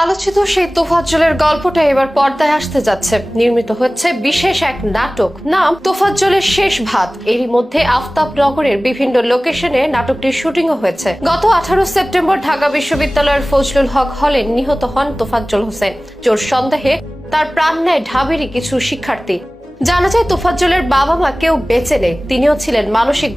আলোচিত সেই তোফাজ্জলের গল্পটা এবার পর্দায় আসতে যাচ্ছে। নির্মিত হচ্ছে বিশেষ এক নাটক। নাম তোফাজ্জলের শেষ ভাত। এরই মধ্যে আফতাবনগরের বিভিন্ন লোকেশনে নাটকটির শুটিংও হয়েছে। গত আঠারো সেপ্টেম্বর ঢাকা বিশ্ববিদ্যালয়ের ফজলুল হক হলে নিহত হন তোফাজ্জল হোসেন। চোর সন্দেহে তার প্রাণ নেয় ঢাবিরই কিছু শিক্ষার্থী। জানা যায়, তোফাজ্জলের বাবা মা কেউ বেঁচে নেই। তিনিও ছিলেন মানসিক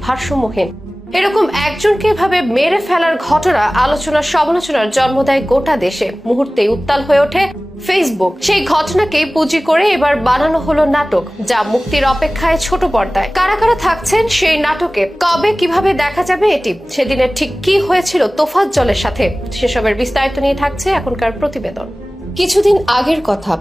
ভারসাম্যহীন। এরকম একজনকে এভাবে মেরে ফেলার ঘটনা আলোচনা সমালোচনার জন্ম দেয় গোটা দেশে। মুহূর্তেই উত্তাল হয়ে ওঠে ফেসবুক সেই ঘটনাকে পুঁজি করে এবার বানানো হলো নাটক, যা মুক্তির অপেক্ষায় ছোট পর্দায়। কারা কারা থাকছেন সেই নাটকে? কবে কীভাবে দেখা যাবে এটি? সেদিনের ঠিক কি হয়েছিল তোফাত জলের সাথে? সেসবের বিস্তারিত নিয়ে থাকছে এখনকার প্রতিবেদন। কিছুদিন আগের কথা,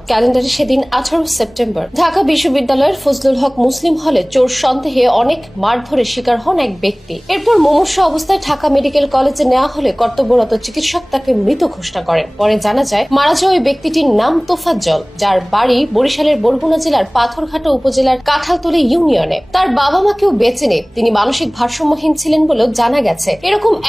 ক্যালেন্ডারে সেদিন আঠারো সেপ্টেম্বর। ঢাকা বিশ্ববিদ্যালয়ের ফজলুল হক মুসলিম হলে চোর সন্দেহে অনেক মারধরের শিকার হন এক ব্যক্তি। এরপর মুমূর্ষ অবস্থায় ঢাকা মেডিকেল কলেজে নেওয়া হলে কর্তব্যরত চিকিৎসক তাকে মৃত ঘোষণা করেন। পরে জানা যায়, মারা যাওয়া ওই ব্যক্তিটির নাম তোফাজ্জল, যার বাড়ি বরিশালের বরগুনা জেলার পাথরঘাটা উপজেলার কাঁঠালতলী ইউনিয়নে। তার বাবা মাকেও বেঁচে নেই। তিনি মানসিক ভারসাম্যহীন ছিলেন বলেও জানা গেছে। এরকম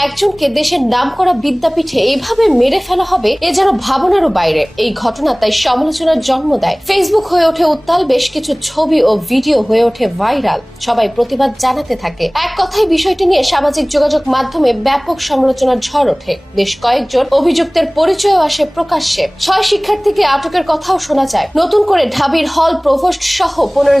একজনকে দেশের নাম করা বিদ্যাপীঠে এইভাবে মেরে ফেলা হবে, এ যেন ভাবনারও বাইরে। এই ঘটনা তাই সমালোচনার জন্ম দেয়। ফেসবুক হয়ে ওঠে উত্তাল, বেশ কিছু ছবি ও ভিডিও হয়ে ওঠে ভাইরাল। সবাই প্রতিবাদ জানাতে থাকে। এক কথায় বিষয়টি নিয়ে সামাজিক যোগাযোগ মাধ্যমে ব্যাপক সমালোচনার ঝড় ওঠে। বেশ কয়েকজন অভিযুক্তের পরিচয় আসে প্রকাশ্যে। ছয় শিক্ষার্থীকে আটকের কথাও শোনা যায়। নতুন করে ঢাবির হল প্রভোস্ট সহ পনেরো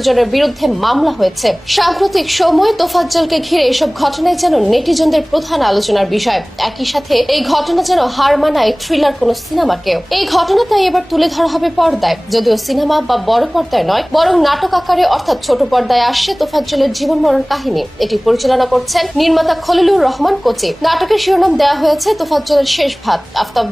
জনের বিরুদ্ধে মামলা হয়েছে। সাম্প্রতিক সময় তোফাজ্জলকে ঘিরে এসব ঘটনায় যেন নেটিজনদের প্রধান আলোচনার বিষয়। একই সাথে এই ঘটনা যেন হার মানায় থ্রিলার কোন সিনেমাকেও। এই ঘটনা তাই এবার তুলে ধরা হবে পর্দায়। যদিও সিনেমা বা বড় পর্দায় নয়, বরং নাটক আকারে, অর্থাৎ ছোট পর্দায় আসছে তোফাজ্জলের জীবন মরণ কাহিনী। এটি পরিচালনা করছেন নির্মাতা খলিলুর রহমান কোচি। নাটকের শিরোনাম দেওয়া হয়েছে তোফাজ্জলের শেষ ভাত আফতাব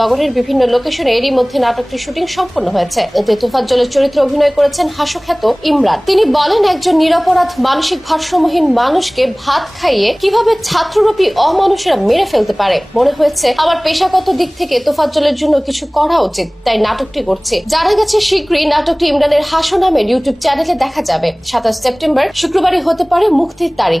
নগরের বিভিন্ন লোকেশনে এরই মধ্যে নাটকটির শুটিং সম্পন্ন হয়েছে। এতে তোফাজ্জলের চরিত্রে অভিনয় করেছেন হাসখ্যাত ইমরান। তিনি বলেন, একজন নিরপরাধ, মানসিক ভারসাম্যহীন মানুষকে ভাত খাইয়ে কীভাবে ছাত্ররূপী অমানুষেরা মেরে ফেলতে পারে? মনে হয়েছে, আমার পেশাগত দিক থেকে তোফাজ্জলের জন্য কিছু করা উচিত। তাই নাটকটি করছে। জানা গেছে, শীঘ্রই নাটকটি ইমরানের হাসো নামের ইউটিউব চ্যানেলে দেখা যাবে। সাতাশ সেপ্টেম্বর শুক্রবারই হতে পারে মুক্তির তারিখ।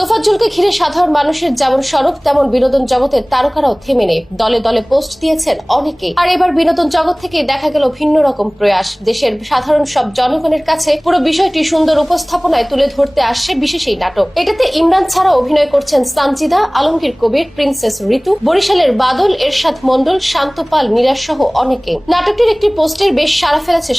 তোফাজ্জলকে ঘিরে সাধারণ মানুষের যেমন স্বরূপ তেমন বিনোদন জগতের তারকারাও থেমে নেই। দলে দলে পোস্ট দিয়েছেন অনেকেই। আর এবার বিনোদন জগৎ থেকে দেখা গেল ভিন্ন রকম প্রয়াস। দেশের সাধারণ সব জনগণের কাছে পুরো বিষয়টি সুন্দর উপস্থাপনায় তুলে ধরতে আসছে বিশেষ এই নাটক। এটাতে ইমরান ছাড়া অভিনয় করছেন সানজিদা, আলমগীর কবির, প্রিন্সেস ঋতু, বরিশালের বাদল, এরশাদ মন্ডল শান্তপাল মিরাজ সহ অনেকে। নাটকটির একটি পোস্টের বেশ সাড়া ফেলেছে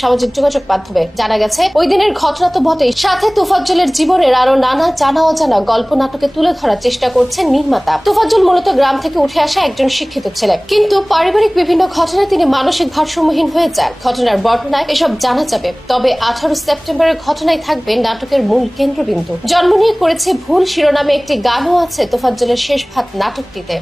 সামাজিক যোগাযোগ মাধ্যমে। জানা গেছে, ওই দিনের ঘটনা তো বটেই। সাথে তোফাজ্জলের জীবনের আরও নানা জানা অজানা গল্প নাটকে তুলে ধরার চেষ্টা করছেন নির্মাতা। তোফাজ্জল মূলত গ্রাম থেকে উঠে আসা একজন শিক্ষিত ছেলে। কিন্তু পারিবারিক বিভিন্ন ঘটনায় তিনি মানসিক ভারসাম্যহীন হয়ে যান। ঘটনার বর্ণনায় এসব জানা যাবে। তবে আঠারো সেপ্টেম্বরের ঘটনায় থাকবে নাটকের মূল কেন্দ্রবিন্দু। জন্ম নিয়ে করেছে ভুল শিরোনামে একটি গানও আছে তোফাজ্জলের শেষ ভাত নাটকটিতে।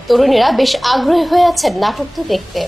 তরুণীরা বেশ আগ্রহী হয়ে আছেন নাটকটি দেখতে।